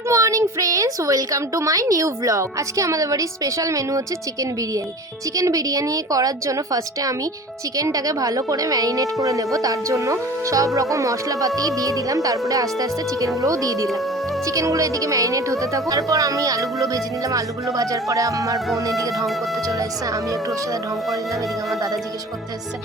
Good morning friends welcome to my new blog আজকে আমাদের বাড়ির স্পেশাল মেনু হচ্ছে চিকেন বিরিয়ানি চিকেন বিরিয়ানি করার জন্য ফার্স্টে আমি চিকেনটাকে ভালো করে ম্যারিনেট করে নেব। তার জন্য সব রকম মশলাপাতি দিয়ে দিলাম। তারপরে আস্তে আস্তে চিকেনগুলোও দিয়ে দিলাম। চিকেনগুলো এদিকে ম্যারিনেট হতে থাকো তারপর আমি আলুগুলো ভেজে নিলাম। আলুগুলো ভাজার পরে আমার বোন এদিকে ঢং করতে চলে এসেছে। আমি একটু ওর সাথে ঢং করে নিলাম। এদিকে আমার দাদা জিজ্ঞেস করতে এসেছে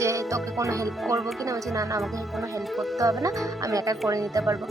যে, তোকে কোনো হেল্প করব কি না বলছি, না না, আমাকে কোনো হেল্প করতে হবে না। আমি একা করে নিতে পারব।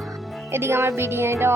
এদিকে আমার বিরিয়ানিটা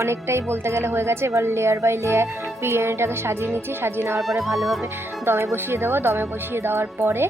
অনেকটাই বলতে গেলে হয়ে গেছে। এবার লেয়ার বাই লেয়ার বিরিয়ানিটাকে সাজিয়ে নিচ্ছি। সাজিয়ে নেওয়ার পরে ভালোভাবে দমে বসিয়ে দেবো। দমে বসিয়ে দেওয়ার পরে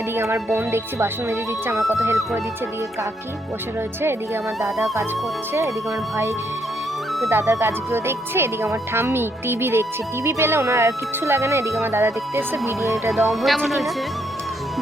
এদিকে আমার বোন দেখছি বাসন মেজে দিচ্ছে আমার কত হেল্প করে দিচ্ছে। এদিকে কাকি বসে রয়েছে এদিকে আমার দাদা কাজ করছে এদিকে আমার ভাই দাদার কাজগুলো দেখছে এদিকে আমার ঠাম্মি টিভি দেখছে। টিভি পেলে ওনার আর কিচ্ছু লাগে না এদিকে আমার দাদা দেখতে এসছে বিরিয়ানিটা দম কেমন হয়েছে?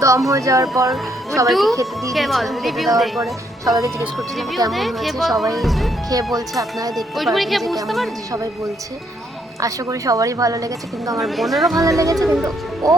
দম হয়ে যাওয়ার পর সবাইকে খেতে দিয়ে খেতে দেওয়ার পরে সবাইকে জিজ্ঞেস করছিলাম কেমন হয়েছে? সবাই খেয়ে বলছে আপনারা দেখতে হয়েছে, সবাই বলছে। আশা করি সবারই ভালো লেগেছে কিন্তু আমার বোনেরও ভালো লেগেছে কিন্তু ও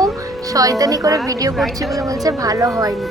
শয়তানি করে ভিডিও করছে বলে বলছে ভালো হয়নি।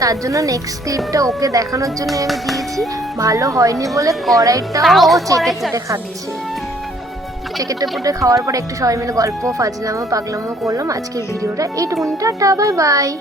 তার জন্য নেক্সট ক্লিপটা ওকে দেখানোর জন্য আমি দিয়েছি ভালো হয়নি বলে কড়াইটাও তাও ও চেটে চেটে খাচ্ছে। চেকেটে পুটে খাওয়ার পরে একটু সবাই মিলে গল্প, ফাজলামো, পাগলামো করলাম। আজকের ভিডিওটা এইটুকুনি। Tata, bye bye.